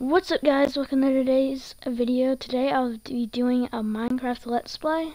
What's up guys, welcome to today's video. Today I'll be doing a Minecraft Let's Play.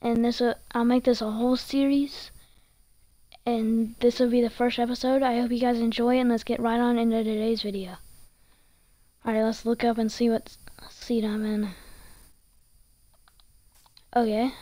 And this will, I'll make this a whole series. And this will be the first episode. I hope you guys enjoy it and let's get right on into today's video. Alright, let's look up and see what seed I'm in. Okay.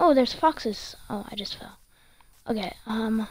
Oh, there's foxes. Oh, I just fell. Okay, um...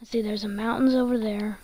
Let's see, there's some mountains over there.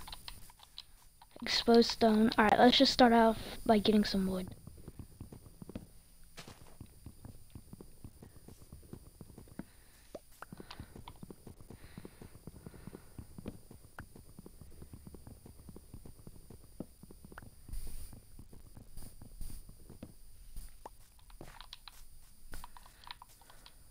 Exposed stone. Alright, let's just start off by getting some wood.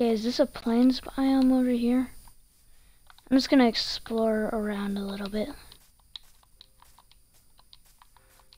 Okay, is this a plains biome over here? I'm just gonna explore around a little bit.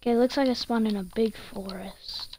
Okay, looks like I spawned in a big forest.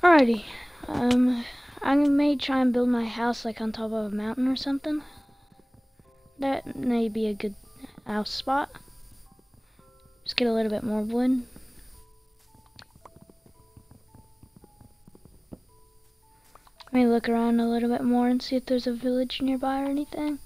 Alrighty, um, I may try and build my house like on top of a mountain or something. That may be a good house spot. Just get a little bit more wood. Let me look around a little bit more and see if there's a village nearby or anything.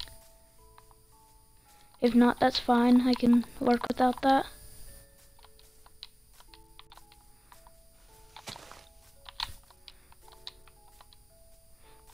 If not, that's fine. I can work without that.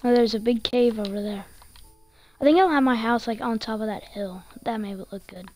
Oh, there's a big cave over there. I think I'll have my house like on top of that hill. That may look good.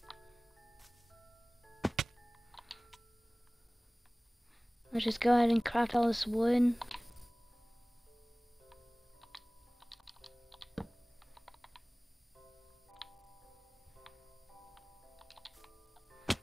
Let's just go ahead and craft all this wood.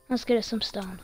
Let's get us some stone.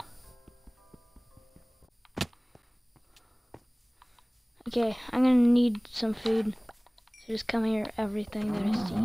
Okay, I'm gonna need some food. So just come here, everything that I see.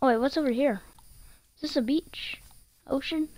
Oh wait, what's over here? Is this a beach? Ocean?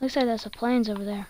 Looks like that's a plains over there.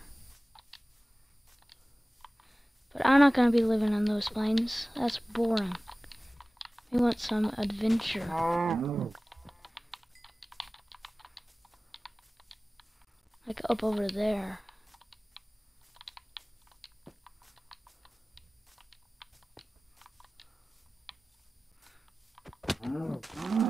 But I'm not gonna be living on those plains. That's boring. We want some adventure. Like up over there.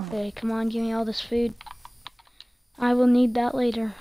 Okay, come on, give me all this food. I will need that later.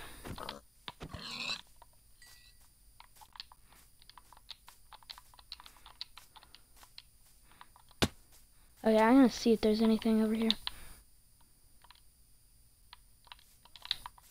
I'm gonna see if there's anything over here.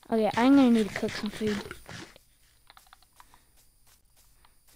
Okay, I'm gonna need to cook some food.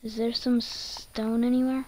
Is there some stone anywhere?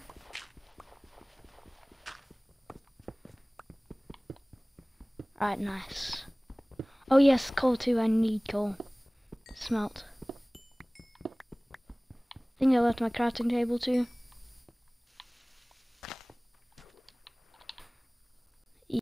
Alright, nice. Oh yes, coal too. I need coal smelt. I think I left my crafting table too.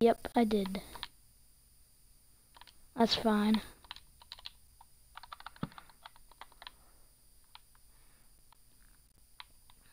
Yep, I did. That's fine.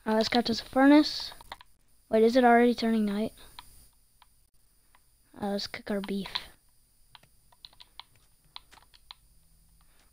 Alright, let's craft us a furnace. Wait, is it already turning night? Uh, let's cook our beef.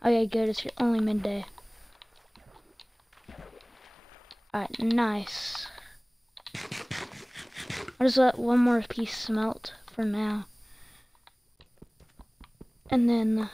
Okay, good. It's only midday. Alright, nice. I'll just let one more piece smelt for now. And then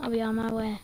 I'll be on my way.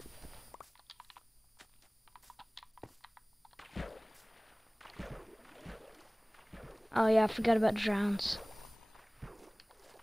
Oh yeah, I forgot about drowns.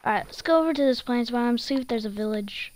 Alright, let's go over to this plains biome, see if there's a village.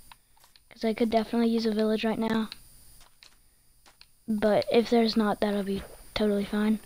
Because I could definitely use a village right now. But if there's not, that'll be totally fine.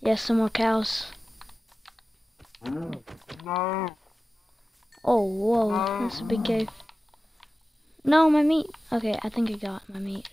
Yes, some more cows. Oh, whoa, that's a big cave. No, my meat. Okay, I think I got my meat.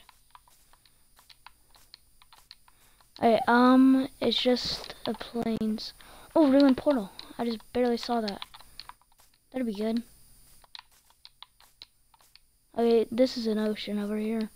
Alright, um, it's just a plains. Oh, ruined portal. I just barely saw that. That'd be good. Okay, this is an ocean over here.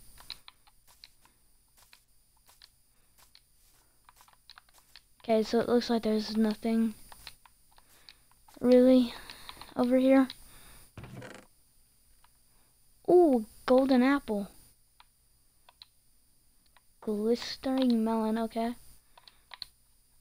Okay, so it looks like there's nothing really over here. Ooh, golden apple. Glistering melon, okay.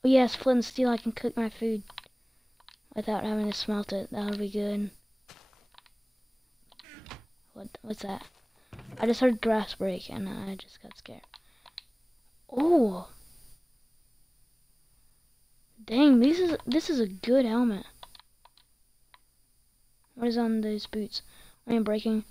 Oh yes, flint and steel, I can cook my food without having to smelt it. That would be good. What? What's that? I just heard grass break and I just got scared. Oh! Dang, this is this is a good helmet. What is on those boots? I am breaking.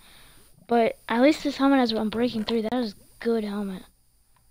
But at least this helmet has I'm breaking through. That is good helmet.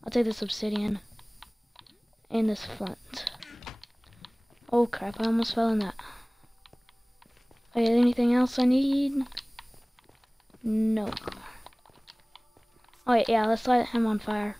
I'll take this obsidian. And this flint. Oh crap, I almost fell in that. Okay, anything else I need? No. Oh yeah, let's light him on fire.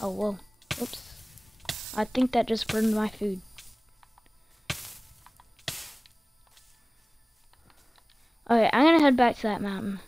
Oh, whoa. Oops. I think that just burned my food. Okay, I'm gonna head back to that mountain.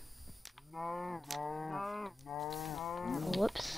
Whoops.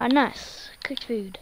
Ah, nice. Cooked food.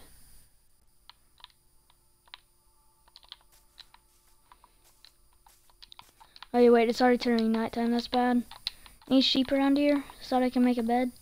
Oh, yeah, wait, it's already turning nighttime. That's bad. Any sheep around here so I can make a bed?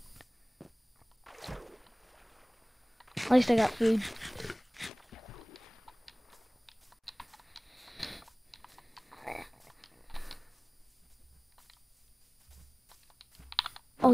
At least I got food.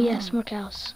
Yes, more cows.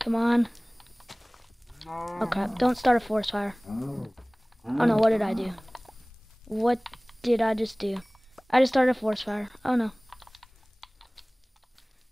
Come on. Oh crap, don't start a forest fire. Oh no, what did I do? What did I just do? I just started a forest fire. Oh no.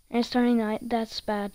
And it's turning night, that's bad.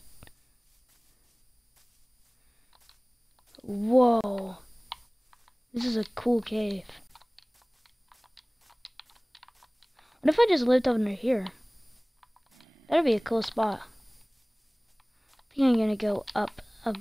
Whoa. This is a cool cave. What if I just lived under here? That'd be a cool spot. I think I'm gonna go up, up,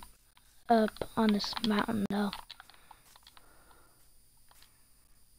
up on this mountain though.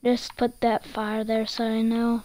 Just put that fire there so I know.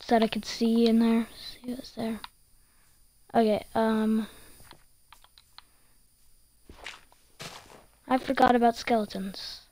So that I could see in there. See what's there. Okay, um... I forgot about skeletons.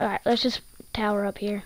Alright, let's just tower up here.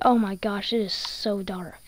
Oh my gosh, it is so dark.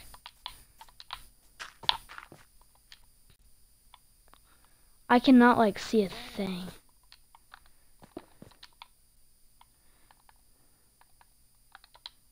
I cannot like see a thing.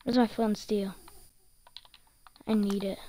Where's my flint steel? I need it.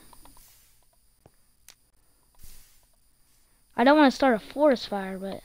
I don't want to start a forest fire, but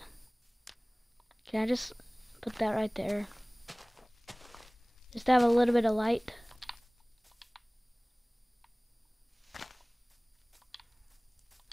can I just put that right there? Just have a little bit of light.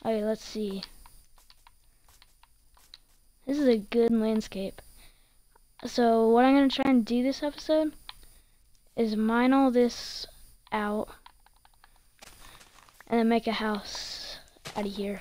Okay, let's see. This is a good landscape. So what I'm going to try and do this episode is mine all this out and then make a house out of here.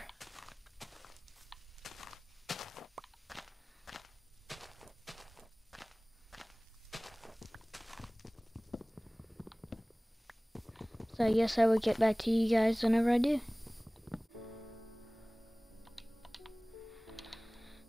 I guess I will get back to you guys whenever I do.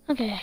Okay.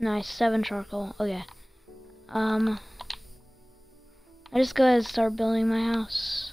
Nice, seven charcoal. Okay. Um, I just go ahead and start building my house.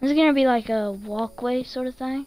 This is gonna be like a walkway sort of thing.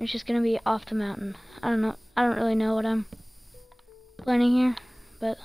It's just gonna be off the mountain. I don't know. I don't really know what I'm planning here, but.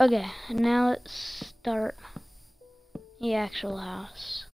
Okay, now let's start the actual house.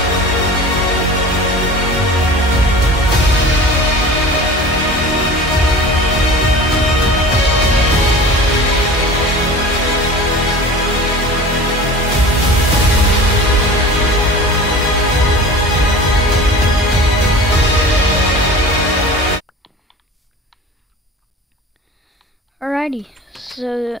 Alrighty, so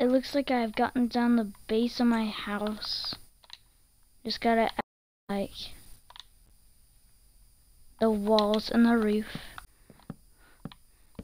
it looks like I've gotten down the base of my house. Just gotta add, like the walls and the roof.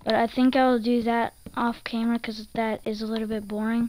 But I think I'll do that off camera because that is a little bit boring.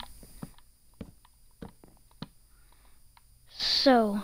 So,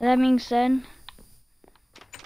that being said,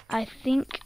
I think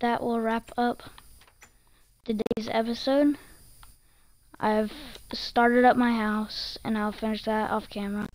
that will wrap up today's episode. I've started up my house and I'll finish that off camera.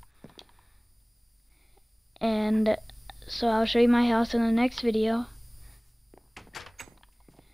And so I'll show you my house in the next video.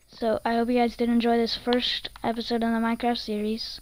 So I hope you guys did enjoy this first episode in the Minecraft series.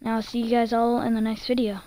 And I'll see you guys all in the next video.